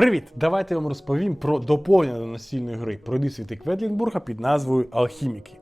Привіт! Давайте я вам розповім про доповнення до настільної гри Пройди світи Кветлінбурга під назвою Алхіміки.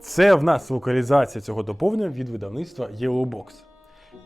Це в нас локалізація цього доповнення від видавництва Yellowbox.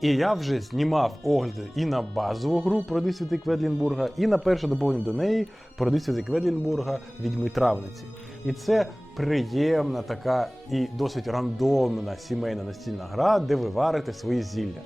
І я вже знімав огляди і на базову гру Пройди світи Кведлінбурга, і на перше доповнення до неї Пройди світи Кведлінбурга Відьми Травниці. І це приємна така і досить рандомна сімейна настільна гра, де ви варите свої зілля.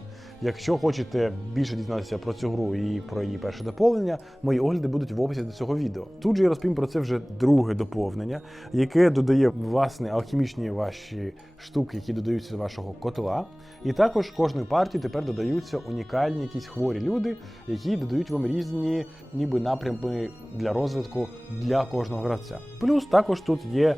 Якщо хочете більше дізнатися про цю гру і про її перше доповнення, мої огляди будуть в описі до цього відео. Тут же я розповім про це вже друге доповнення, яке додає власне алхімічні ваші штуки, які додаються до вашого котла. І також кожної партії тепер додаються унікальні якісь хворі люди, які додають вам різні ніби напрямки для розвитку для кожного гравця. Плюс також тут є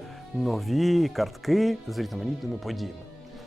нові картки з різноманітними подіями.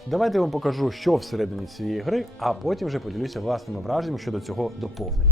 Давайте я вам покажу, що всередині цієї гри, а потім вже поділюся власними враженнями щодо цього доповнення.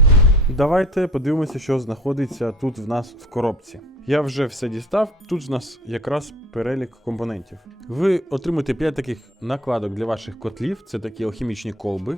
Давайте подивимося, що знаходиться тут в нас в коробці. Я вже все дістав. Тут в нас якраз перелік компонентів. Ви отримаєте 5 таких накладок для ваших котлів, це такі алхімічні колби.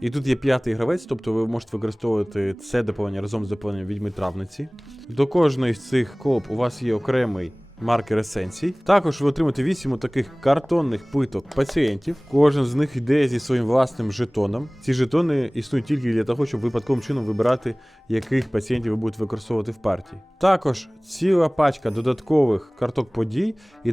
І тут є п'ятий гравець, тобто ви можете використовувати це доповнення разом з доповненням відьми травниці. До кожної з цих колб у вас є окремий маркер есенцій. Також ви отримаєте 8 таких картонних плиток пацієнтів. Кожен з них йде зі своїм власним жетоном. Ці жетони існують тільки для того, щоб випадковим чином вибирати, яких пацієнтів ви будете використовувати в партії. Також ціла пачка додаткових карток подій, і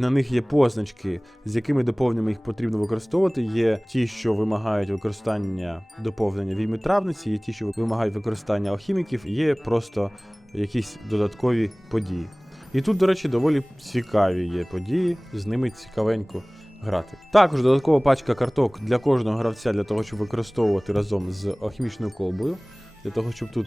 на них є позначки, з якими доповненнями їх потрібно використовувати. Є ті, що вимагають використання доповнення війми травниці, є ті, що вимагають використання алхіміків, є просто якісь додаткові події. І тут, до речі, доволі цікаві є події, з ними цікавенько грати. Також додаткова пачка карток для кожного гравця для того, щоб використовувати разом з алхімічною колбою, для того, щоб тут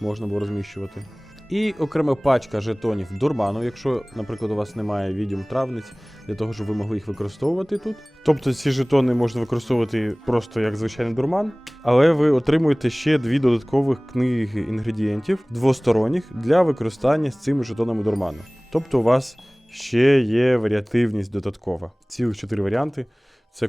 можна було розміщувати. І окрема пачка жетонів дурману, якщо, наприклад, у вас немає відьом травниць, для того, щоб ви могли їх використовувати тут. Тобто ці жетони можна використовувати просто як звичайний дурман, але ви отримуєте ще дві додаткових книги інгредієнтів двосторонніх для використання з цими жетонами дурману. Тобто у вас ще є варіативність додаткова. Цілих чотири варіанти це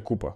купа.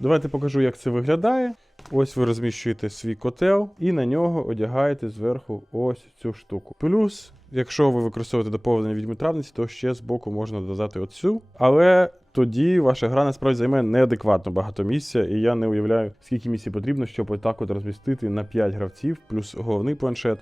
Давайте покажу, як це виглядає. Ось ви розміщуєте свій котел і на нього одягаєте зверху ось цю штуку. Плюс, якщо ви використовуєте доповнення відьми травниці, то ще з боку можна додати оцю. Але тоді ваша гра насправді займе неадекватно багато місця, і я не уявляю, скільки місця потрібно, щоб отак от розмістити на 5 гравців, плюс головний планшет.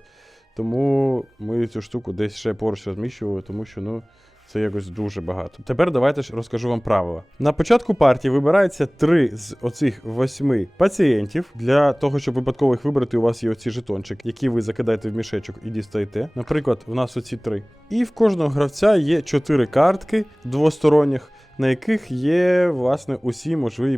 Тому ми цю штуку десь ще поруч розміщували, тому що ну. Це якось дуже багато. Тепер давайте ж розкажу вам правила. На початку партії вибирається три з оцих восьми пацієнтів. Для того, щоб випадково їх вибрати, у вас є оці жетончик, які ви закидаєте в мішечок і дістаєте. Наприклад, в нас оці три. І в кожного гравця є чотири картки двосторонніх, на яких є, власне, усі можливі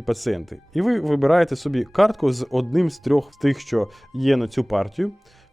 пацієнти. І ви вибираєте собі картку з одним з трьох з тих, що є на цю партію.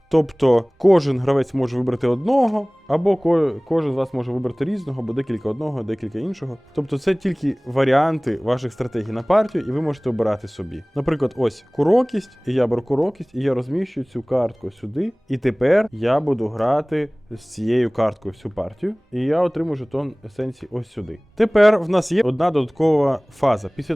Тобто кожен гравець може вибрати одного, або ко- кожен з вас може вибрати різного, або декілька одного, декілька іншого. Тобто це тільки варіанти ваших стратегій на партію, і ви можете обирати собі. Наприклад, ось курокість, і я беру курокість, і я розміщую цю картку сюди. І тепер я буду грати з цією карткою всю партію, і я отримую жетон есенції ось сюди. Тепер в нас є одна додаткова фаза. Після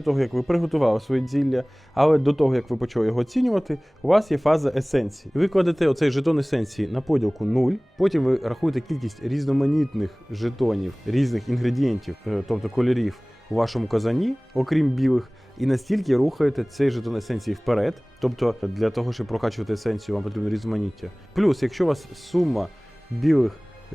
того, як ви приготували своє дзілля, але до того, як ви почали його оцінювати, у вас є фаза есенції. Ви кладете оцей жетон есенції на поділку 0, потім ви рахуєте кількість різноманітних жетонів, різних інгредієнтів, е, тобто кольорів у вашому казані, окрім білих, і настільки рухаєте цей жетон есенції вперед. Тобто для того, щоб прокачувати есенцію, вам потрібно різноманіття. Плюс, якщо у вас сума білих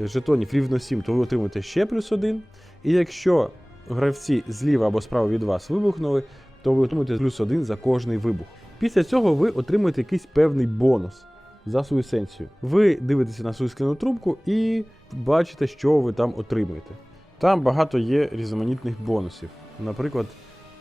е, жетонів рівно 7, то ви отримаєте ще плюс 1. І якщо гравці зліва або справа від вас вибухнули, то ви отримуєте плюс 1 за кожний вибух. Після цього ви отримуєте якийсь певний бонус за свою есенцію. Ви дивитеся на свою скляну трубку і бачите, що ви там отримуєте. Там багато є різноманітних бонусів. Наприклад,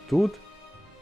тут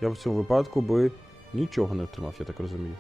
я в цьому випадку би нічого не отримав, я так розумію.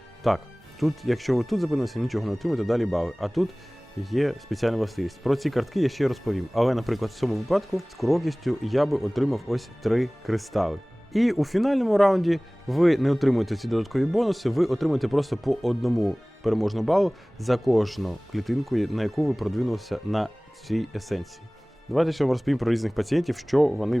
Так, тут, якщо ви тут зупинилися, нічого не отримуєте, далі бали. А тут є спеціальна властивість. Про ці картки я ще розповім. Але, наприклад, в цьому випадку з курокістю я би отримав ось три кристали. І у фінальному раунді ви не отримуєте ці додаткові бонуси, ви отримуєте просто по одному переможному балу за кожну клітинку, на яку ви продвинулися на цій есенції. Давайте ще вам розповім про різних пацієнтів, що вони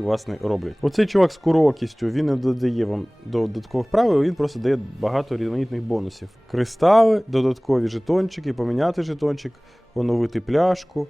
власне роблять. Оцей чувак з курокістю, він не додає вам додаткових правил, він просто дає багато різноманітних бонусів. Кристали, додаткові жетончики, поміняти жетончик, оновити пляшку,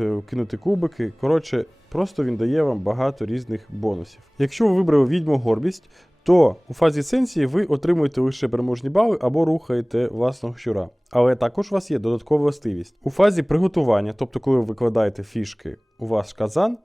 е, кинути кубики. Коротше, просто він дає вам багато різних бонусів. Якщо ви вибрали відьму горбість, то у фазі сенсії ви отримуєте лише переможні бали або рухаєте власного щура. Але також у вас є додаткова властивість. У фазі приготування, тобто коли ви викладаєте фішки у ваш казан,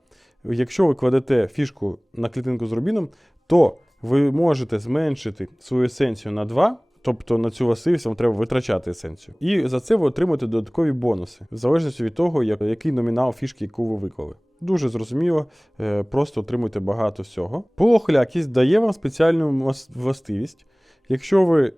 якщо ви кладете фішку на клітинку з рубіном, то ви можете зменшити свою есенцію на 2, тобто на цю властивість вам треба витрачати есенцію. І за це ви отримуєте додаткові бонуси, в залежності від того, який номінал фішки, яку ви виклали. Дуже зрозуміло, е, просто отримуйте багато всього. Полохлякість дає вам спеціальну властивість. Якщо ви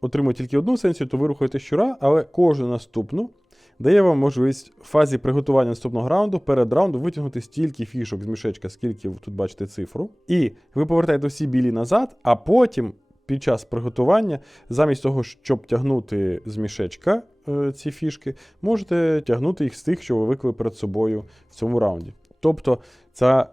отримуєте тільки одну есенцію, то ви рухаєте щура, але кожну наступну дає вам можливість в фазі приготування наступного раунду перед раундом витягнути стільки фішок з мішечка, скільки ви тут бачите цифру. І ви повертаєте всі білі назад, а потім. Під час приготування, замість того, щоб тягнути з мішечка е, ці фішки, можете тягнути їх з тих, що ви виклали перед собою в цьому раунді. Тобто ця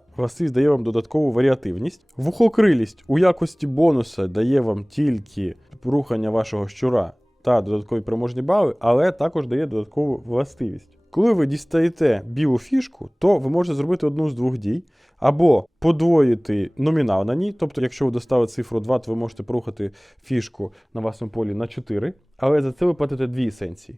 властивість дає вам додаткову варіативність. Вухокрилість у якості бонуса дає вам тільки рухання вашого щура та додаткові переможні бали, але також дає додаткову властивість. Коли ви дістаєте білу фішку, то ви можете зробити одну з двох дій, або подвоїти номінал на ній, тобто, якщо ви достали цифру 2, то ви можете порухати фішку на вашому полі на 4, але за це ви платите 2 есенції.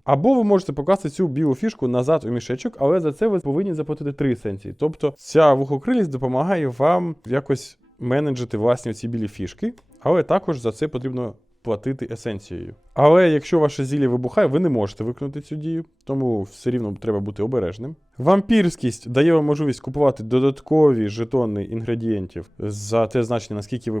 Або ви можете покласти цю білу фішку назад у мішечок, але за це ви повинні заплатити 3 есенції. Тобто ця вухокрилість допомагає вам якось менеджити власні ці білі фішки, але також за це потрібно платити есенцією. Але якщо ваше зілля вибухає, ви не можете виконати цю дію, тому все рівно треба бути обережним. Вампірськість дає вам можливість купувати додаткові жетони інгредієнтів за те значення, наскільки ви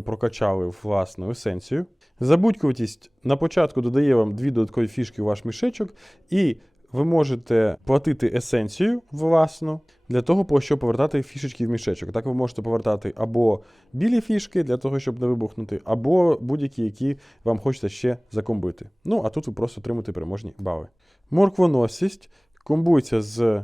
прокачали власну есенцію. Забудькуватість на початку додає вам дві додаткові фішки у ваш мішечок, і ви можете платити есенцію власну для того, щоб повертати фішечки в мішечок. Так ви можете повертати або білі фішки для того, щоб не вибухнути, або будь-які, які вам хочеться ще закомбити. Ну, а тут ви просто отримуєте переможні бали. Морквоносість комбується з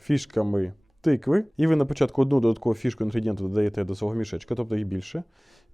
фішками тикви, і ви на початку одну додаткову фішку інгредієнту додаєте до свого мішечка, тобто їх більше.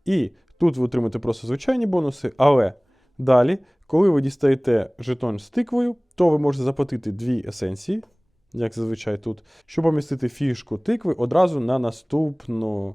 І тут ви отримаєте просто звичайні бонуси, але далі, коли ви дістаєте жетон з тиквою, то ви можете заплатити дві есенції, як зазвичай тут, щоб помістити фішку тикви одразу на наступну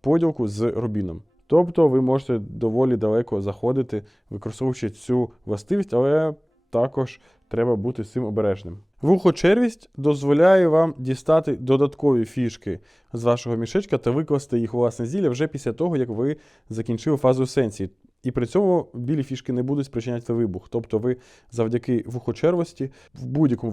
поділку з рубіном. Тобто ви можете доволі далеко заходити, використовуючи цю властивість, але також треба бути з цим обережним. Вухочервість дозволяє вам дістати додаткові фішки з вашого мішечка та викласти їх у власне зілля вже після того, як ви закінчили фазу есенції. І при цьому білі фішки не будуть спричиняти вибух. Тобто ви завдяки вухочервості в будь-якому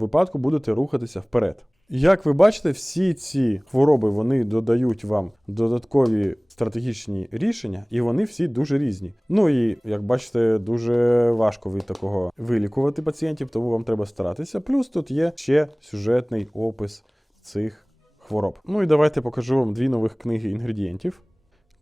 випадку будете рухатися вперед. Як ви бачите, всі ці хвороби вони додають вам додаткові стратегічні рішення, і вони всі дуже різні. Ну і як бачите, дуже важко від такого вилікувати пацієнтів, тому вам треба старатися. Плюс тут є ще сюжетний опис цих хвороб. Ну і давайте покажу вам дві нових книги інгредієнтів.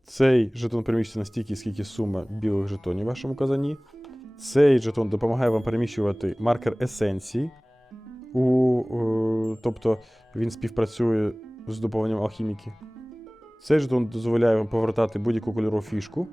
Цей жетон переміщується настільки, скільки сума білих жетонів в вашому казані. Цей жетон допомагає вам переміщувати маркер есенції. У, у, тобто він співпрацює з доповненням алхіміки. Цей жетон дозволяє вам повертати будь-яку кольорову фішку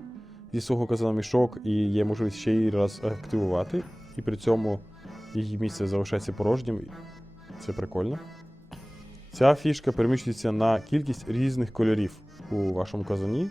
зі свого казана мішок, і є можливість ще її раз активувати. І при цьому її місце залишається порожнім. Це прикольно. Ця фішка переміщується на кількість різних кольорів у вашому казані.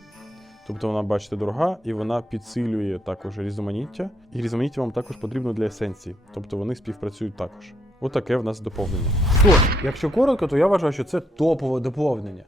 Тобто вона, бачите, дорога, і вона підсилює також різноманіття. І різноманіття вам також потрібно для есенції. Тобто вони співпрацюють також. Отаке в нас доповнення. Тож, якщо коротко, то я вважаю, що це топове доповнення.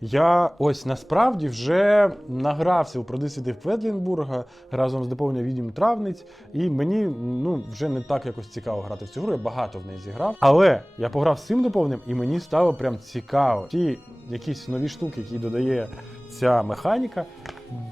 Я ось насправді вже награвся у продисвіти Кветлінбурга разом з доповненням відьм травниць, і мені ну вже не так якось цікаво грати в цю гру. Я багато в неї зіграв. Але я пограв з цим доповненням, і мені стало прям цікаво. Ті якісь нові штуки, які додає ця механіка,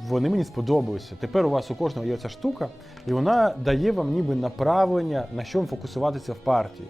вони мені сподобалися. Тепер у вас у кожного є ця штука, і вона дає вам ніби направлення, на що фокусуватися в партії.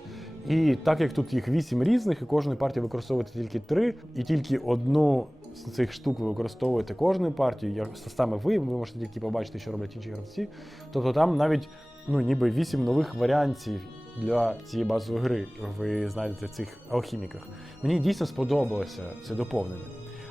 І так як тут їх вісім різних, і кожної партії використовуєте тільки три, і тільки одну з цих штук ви використовуєте кожною партією, як саме ви, ви можете тільки побачити, що роблять інші гравці. Тобто там навіть ну, ніби вісім нових варіантів для цієї базової гри ви знайдете в цих алхіміках. Мені дійсно сподобалося це доповнення.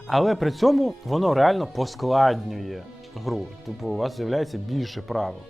Але при цьому воно реально поскладнює гру. Тобто у вас з'являється більше правил.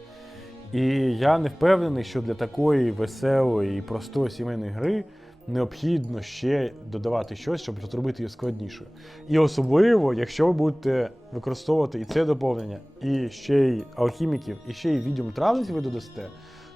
І я не впевнений, що для такої веселої і простої сімейної гри необхідно ще додавати щось, щоб зробити її складнішою. І особливо, якщо ви будете використовувати і це доповнення, і ще й алхіміків, і ще й відьом травниць ви додасте,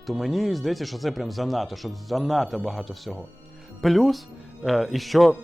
то мені здається, що це прям занадто, що занадто багато всього. Плюс, е, і що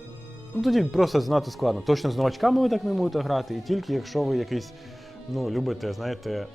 ну тоді просто занадто складно. Точно з новачками ви так не можете грати, і тільки якщо ви якийсь, ну, любите, знаєте,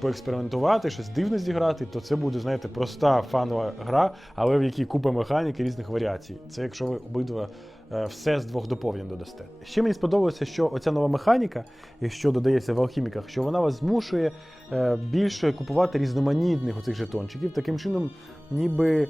поекспериментувати, щось дивне зіграти, то це буде, знаєте, проста фанова гра, але в якій купа механіки різних варіацій. Це якщо ви обидва е, все з двох доповнень додасте. Ще мені сподобалося, що оця нова механіка, що додається в алхіміках, що вона вас змушує е, більше купувати різноманітних оцих жетончиків. Таким чином, ніби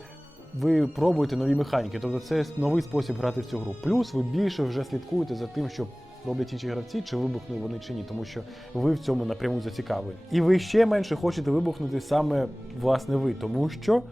ви пробуєте нові механіки. Тобто це новий спосіб грати в цю гру. Плюс ви більше вже слідкуєте за тим, що роблять інші гравці, чи вибухнули вони чи ні, тому що ви в цьому напряму зацікавлені. І ви ще менше хочете вибухнути саме власне ви, тому що.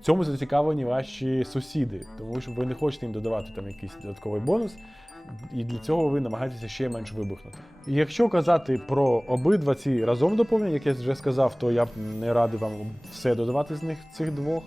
В цьому зацікавлені ваші сусіди, тому що ви не хочете їм додавати там якийсь додатковий бонус, і для цього ви намагаєтеся ще менше вибухнути. І якщо казати про обидва ці разом доповнення, як я вже сказав, то я б не радий вам все додавати з них цих двох.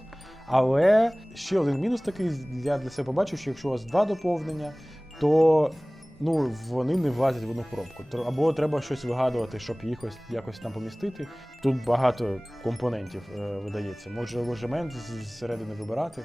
Але ще один мінус такий, я для себе побачив, що якщо у вас два доповнення, то ну, вони не влазять в одну коробку. Або треба щось вигадувати, щоб їх ось якось там помістити. Тут багато компонентів е, видається. Може ложемент зсередини вибирати.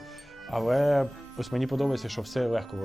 Але ось мені подобається, що все легко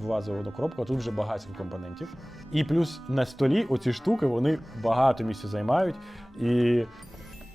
влазить в одну коробку, а тут вже багато компонентів. І плюс на столі оці штуки вони багато місця займають. І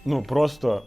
ну просто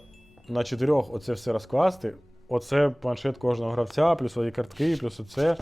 на чотирьох оце все розкласти. Оце планшет кожного гравця, плюс свої картки, плюс оце.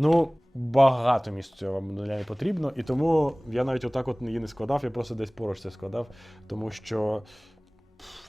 Ну, багато місця вам не потрібно, і тому я навіть отак от її не складав, я просто десь поруч це складав, тому що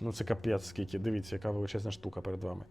ну це капець скільки. Дивіться, яка величезна штука перед вами.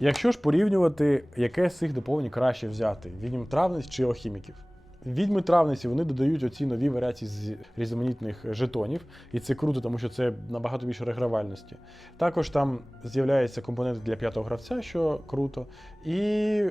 Якщо ж порівнювати, яке з цих доповнень краще взяти: відьм травниць чи алхіміків? Відьми травниці вони додають оці нові варіації з різноманітних жетонів, і це круто, тому що це набагато більше регравальності. Також там з'являється компонент для п'ятого гравця, що круто, і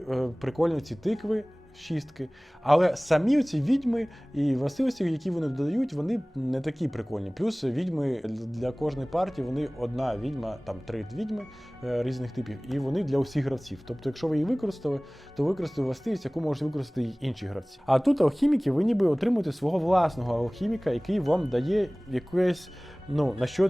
е, прикольні ці тикви. Шістки. Але самі ці відьми і властивості, які вони додають, вони не такі прикольні. Плюс відьми для кожної партії вони одна відьма, там три відьми е, різних типів, і вони для усіх гравців. Тобто, якщо ви її використали, то використали властивість, яку можуть використати й інші гравці. А тут алхіміки, ви ніби отримуєте свого власного алхіміка, який вам дає якесь. Ну, на що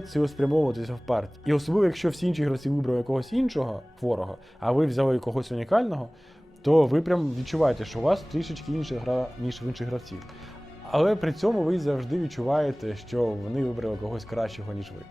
цілеспрямовуватися в партії. І особливо, якщо всі інші гравці вибрали якогось іншого хворого, а ви взяли когось унікального, то ви прям відчуваєте, що у вас трішечки інша гра, ніж в інших гравців. Але при цьому ви завжди відчуваєте, що вони вибрали когось кращого, ніж ви.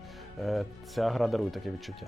Е, Ця гра дарує таке відчуття.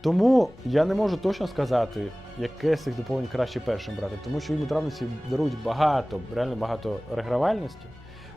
Тому я не можу точно сказати, яке з цих доповнень краще першим брати, тому що відьми травниці дарують багато, реально багато регравальності.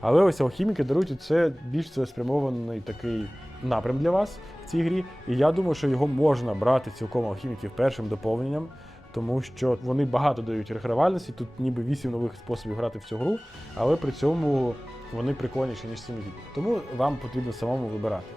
Але ось алхіміки дарують це більш цілеспрямований такий напрям для вас в цій грі. І я думаю, що його можна брати цілком алхіміків першим доповненням, тому що вони багато дають регравальності. Тут ніби вісім нових способів грати в цю гру, але при цьому вони прикольніші, ніж відьми. Тому вам потрібно самому вибирати,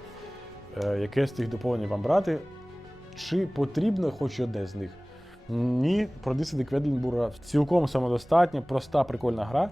е, яке з цих доповнень вам брати. Чи потрібно хоч одне з них? Ні, продисити Кведлінбурга цілком самодостатня, проста, прикольна гра.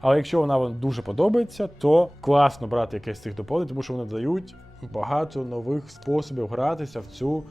Але якщо вона вам дуже подобається, то класно брати якесь з цих доповнень, тому що вони дають багато нових способів гратися в цю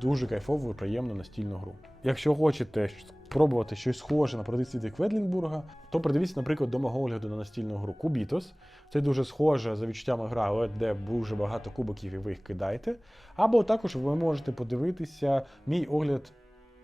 дуже кайфову і приємну настільну гру. Якщо хочете спробувати щось схоже на продисити Кведлінбурга, то придивіться, наприклад, до мого огляду на настільну гру Кубітос. Це дуже схожа за відчуттями гра, але де дуже багато кубиків і ви їх кидаєте. Або також ви можете подивитися мій огляд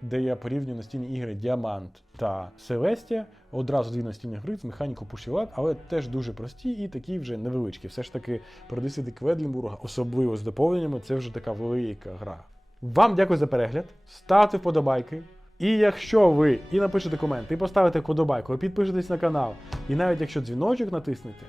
де я порівнюю настільні ігри Діамант та Селестія. Одразу дві настільні гри з механікою Пушілат, але теж дуже прості і такі вже невеличкі. Все ж таки, продисити Кведлінбурга, особливо з доповненнями, це вже така велика гра. Вам дякую за перегляд. Ставте вподобайки. І якщо ви і напишете комент, і поставите вподобайку, і підпишетесь на канал, і навіть якщо дзвіночок натиснете,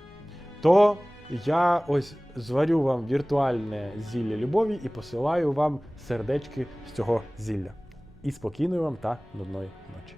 то я ось зварю вам віртуальне зілля любові і посилаю вам сердечки з цього зілля. І спокійної вам та нудної ночі.